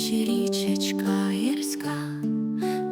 наче річечка гірська,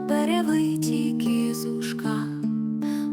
перевиті кізушка,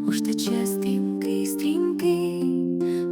уж тече стрімкий, стрімкий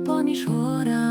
поміж гора.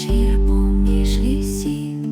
Вечір поміж лісів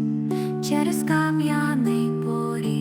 через кам'яний поріг.